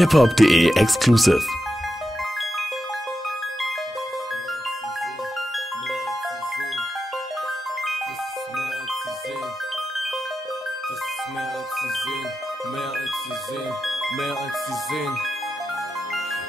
hiphop.de exclusive.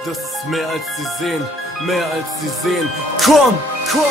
Das ist mehr als sie sehen, mehr als sie sehen. Komm, komm,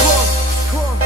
komm, komm.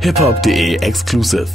hiphop.de exclusive.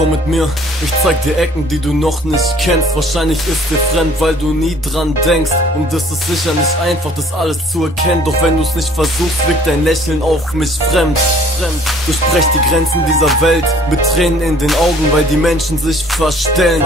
Komm mit mir, ich zeig dir Ecken, die du noch nicht kennst. Wahrscheinlich ist dir fremd, weil du nie dran denkst. Und es ist sicher nicht einfach, das alles zu erkennen. Doch wenn du's nicht versuchst, wirkt dein Lächeln auf mich fremd. Fremd. Durchbrecht die Grenzen dieser Welt mit Tränen in den Augen, weil die Menschen sich verstellen.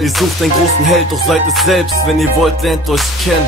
Ihr sucht einen großen Held, doch seid es selbst. Wenn ihr wollt, lernt euch kennen.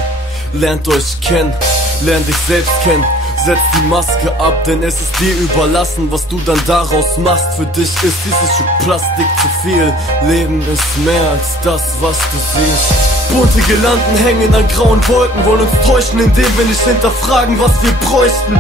Lernt euch kennen, lernt dich selbst kennen. Setz die Maske ab, denn es ist dir überlassen, was du dann daraus machst. Für dich ist dieses Stück Plastik zu viel. Leben ist mehr als das, was du siehst. Bunte Girlanden hängen an grauen Wolken, wollen uns täuschen, indem wir nicht hinterfragen, was wir bräuchten.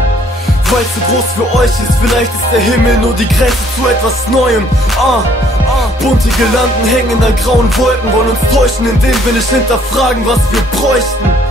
Weil zu groß für euch ist, vielleicht ist der Himmel nur die Grenze zu etwas Neuem. Ah, ah. Bunte Girlanden hängen an grauen Wolken, wollen uns täuschen, indem wir nicht hinterfragen, was wir bräuchten.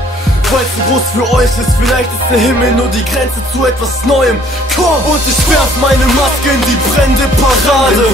Weil zu groß für euch ist, vielleicht ist der Himmel nur die Grenze zu etwas Neuem. Komm! Und ich werf meine Maske in die brennende Parade.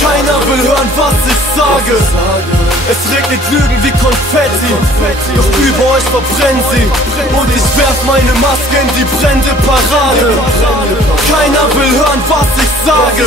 Keiner will hören, was ich sage. Es regnet Lügen wie Konfetti, doch über euch verbrennen sie. Und ich werf meine Maske in die brennende Parade. Keiner will hören, was ich sage.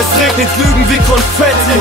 Es regnet Lügen wie Konfetti,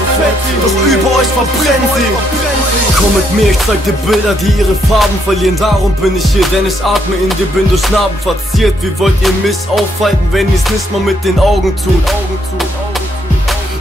doch über euch verbrennen sie. Komm mit mir, ich zeig dir Bilder, die ihre Farben verlieren. Darum bin ich hier, denn ich atme in dir, bin durch Narben verziert. Wie wollt ihr mich aufhalten, wenn ihr's nicht mal mit den Augen tut?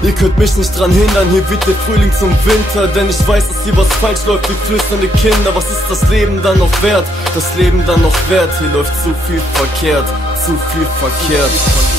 Ihr könnt mich nicht dran hindern, hier wird der Frühling zum Winter Denn ich weiß, dass hier was falsch läuft, wie flüsternde Kinder Was ist das Leben dann noch wert? Das Leben dann noch wert? Hier läuft zu viel verkehrt, zu viel verkehrt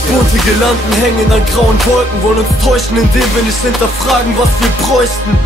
Bunte Girlanden hängen an grauen Wolken Wollen uns täuschen, indem wir nicht hinterfragen, was wir bräuchten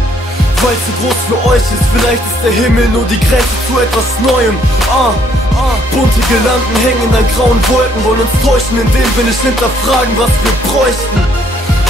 weil zu groß für euch ist, vielleicht ist der Himmel nur die Grenze zu etwas Neuem. Ah, ah. Bunte Girlanden hängen an grauen Wolken, wollen uns täuschen, indem wir nicht hinterfragen, was wir bräuchten.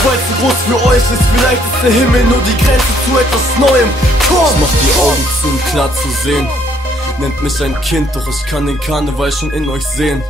Weil zu groß für euch ist, vielleicht ist der Himmel nur die Grenze zu etwas Neuem. Komm! Ich mach die Augen zu, um klar zu sehen. Nennt mich ein Kind, doch ich kann den Karneval schon in euch sehen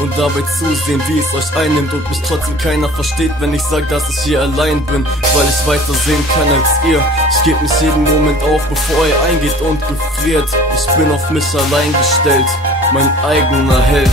und dabei zusehen, wie es euch einnimmt und mich trotzdem keiner versteht, wenn ich sag, dass ich hier allein bin, weil ich weiter sehen kann als ihr. Ich geb mich jeden Moment auf, bevor ihr eingeht und gefriert. Ich bin auf mich allein gestellt, mein eigener Held.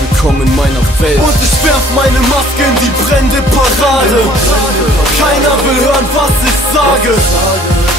Willkommen in meiner Welt. Und ich werf meine Maske in die brennende Parade. Keiner will hören, was ich sage.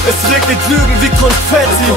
Es regnet Lügen wie Konfetti,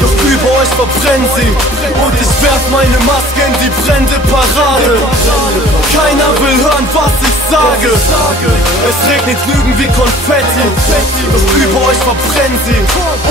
doch über euch verbrennen sie. Und ich werf meine Maske in die brennende Parade. Keiner will hören, was ich sage. Es regnet Lügen wie Konfetti, doch über euch verbrennen sie.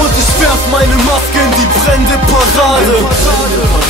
Und ich werf meine Maske in die brennende Parade.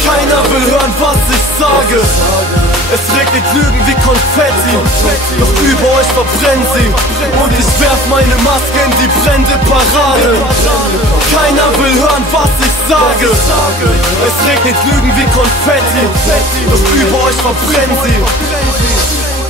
Keiner will hören, was ich sage. Es regnet Lügen wie Konfetti, doch über euch verbrennen sie. Und ich werf meine Maske in die brennende Parade. Keiner will hören, was ich sage. Es regnet Lügen wie Konfetti, doch über euch verbrennen sie.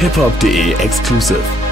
hiphop.de exclusive.